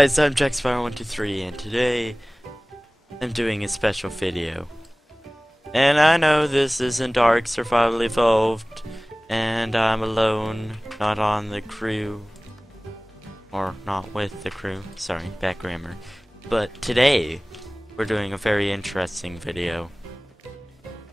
guys, I'm JackSpyro123 and today I'm doing a special video. And I know this isn't Dark Survival Evolved and I'm alone, not on the crew. Or not with the crew, sorry, bad grammar. But today, we're doing a very interesting video.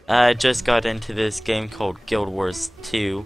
I just got into this game called Guild Wars 2.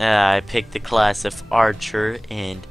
Uh, I picked the class of Archer and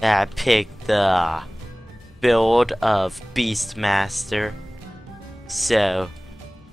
I picked the build of Beastmaster. So,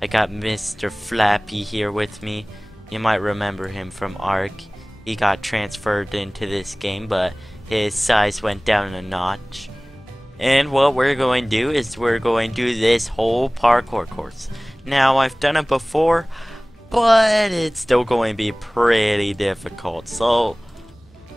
I got Mr. Flappy here with me. You might remember him from Ark. He got transferred into this game, but his size went down a notch. And what we're going to do is we're going to do this whole parkour course. Now, I've done it before, but it's still going to be pretty difficult. So,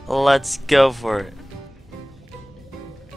let's go for it.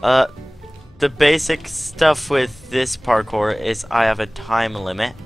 Uh, the basic stuff with this parkour is I have a time limit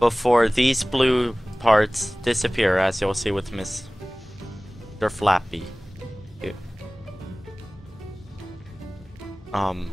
before these blue parts disappear, as you'll see with Miss Mr. Flappy. Um.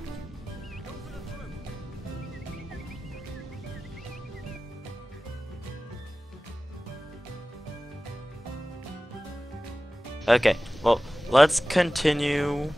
Okay, well, let's continue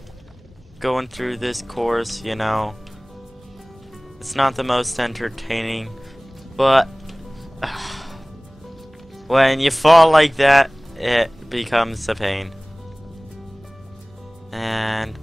going through this course, you know. It's not the most entertaining, but uh, when you fall like that, it becomes a pain. And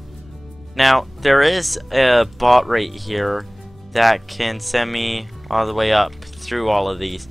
now, there is a bot right here that can send me all the way up through all of these.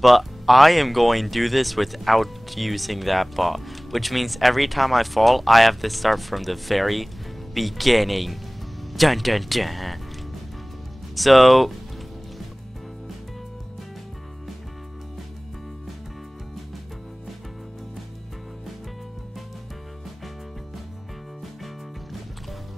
But I am going to do this without using that bot. Which means every time I fall, I have to start from the very beginning. Dun dun dun. So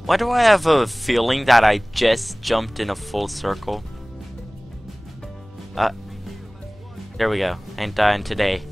Why do I have a feeling that I just jumped in a full circle? Uh, there we go. Ain't dying today.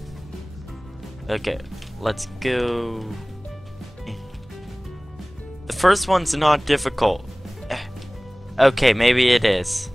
Okay, let's go. First one's not difficult. Okay, maybe it is.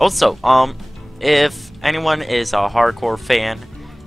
Also, um, if anyone is a hardcore fan,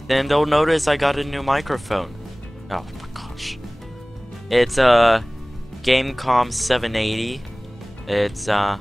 then they'll notice I got a new microphone. Oh my gosh. It's a Gamecom 780. It's uh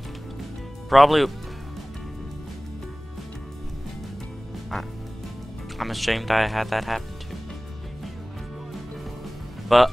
probably I'm ashamed I had that happen too. But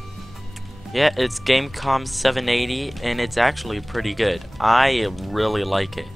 yeah, it's Gamecom 780 and it's actually pretty good. I really like it.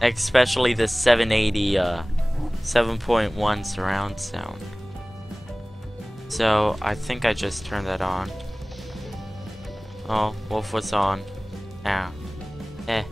Especially the 780 uh 7.1 surround sound. So, I think I just turned that on. Oh, Wolf was on. Now. Eh.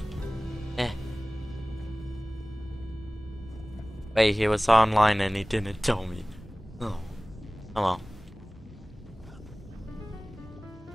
Eh. Wait, he was online and he didn't tell me. Oh. Well.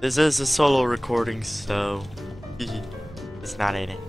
This is a solo recording, so... it's not in it.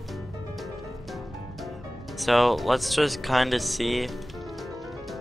So, let's just kinda see...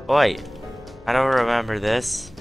Oh, wait. I don't remember this.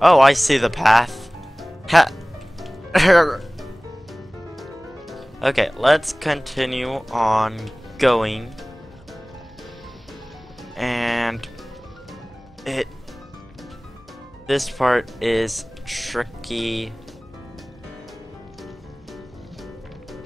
Oh, I see the path. Ha okay, let's continue on going. And it this part is tricky.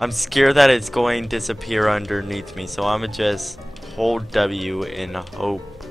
I'm scared that it's going to disappear underneath me, so I'm gonna just hold W and hope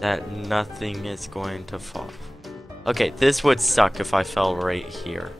that nothing is going to fall. Okay, this would suck if I fell right here.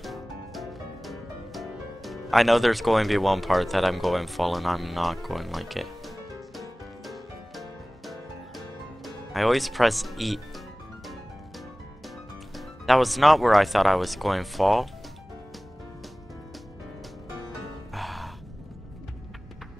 I know there's going to be one part that I'm going to fall and I'm not going like it. I always press E. That was not where I thought I was going to fall.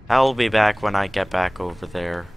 I'll be back when I get back over there.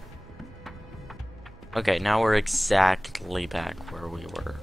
Okay, now we're exactly back where we were.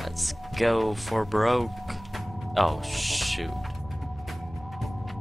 Let's go for broke. Oh, shoot.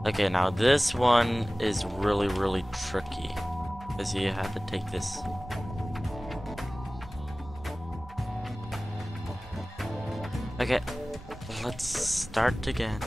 Okay, now this one is really, really tricky. Because you have to take this. Okay, let's start again.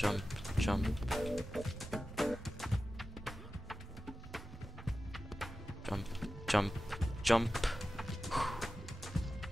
Jump, jump. Jump, jump, jump.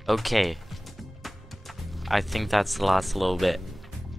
Okay. I think that's the last little bit.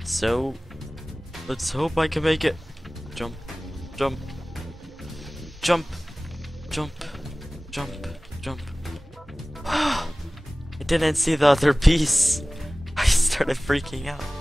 So, let's hope I can make it. Jump, jump, jump, jump, jump, jump. I didn't see the other piece. I started freaking out.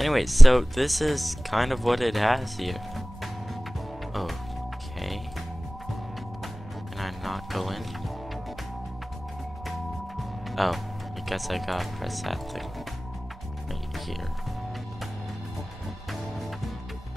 Anyway, so this is kind of what it has here. Okay. Can I not go in? Oh, I guess I gotta press that thing right here.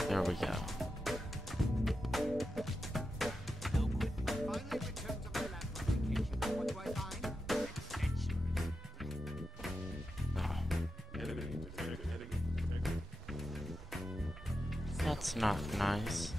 There we go. That's not nice.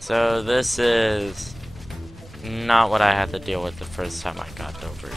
So this is not what I had to deal with the first time I got over here.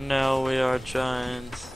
No, we are giants.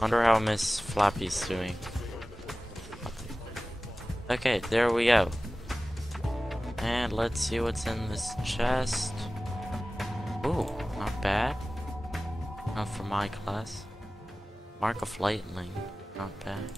Wonder how Miss Flappy's doing. Okay, there we go. And let's see what's in this chest. Ooh, not bad. Not for my class. Mark of Lightning, not bad.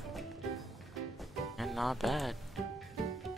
And not bad.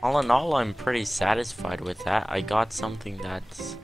All in all, I'm pretty satisfied with that. I got something that's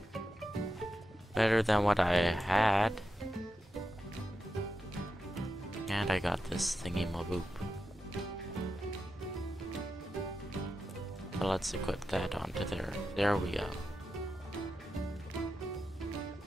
better than what I had. And I got this thingy So let's equip that onto there. There we go.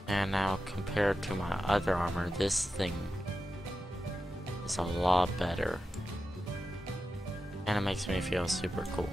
And now compared to my other armor, this thing is a lot better. And it makes me feel super cool.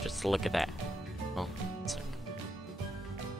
Just look at that. Oh.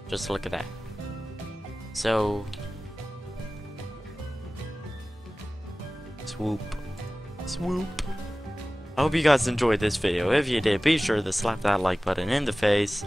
Just look at that. So, swoop, swoop. I hope you guys enjoyed this video. If you did, be sure to slap that like button in the face.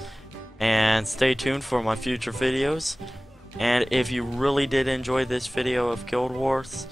And stay tuned for my future videos. And if you really did enjoy this video of Guild Wars,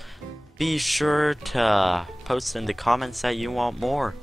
be sure to post in the comments that you want more.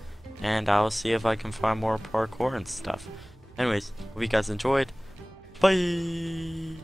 And I'll see if I can find more parkour and stuff. Anyways, hope you guys enjoyed. Bye!